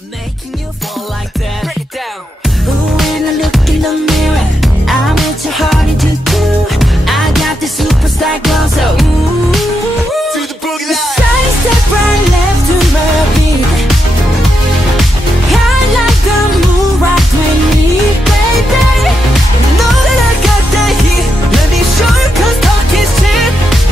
Making you fall like that.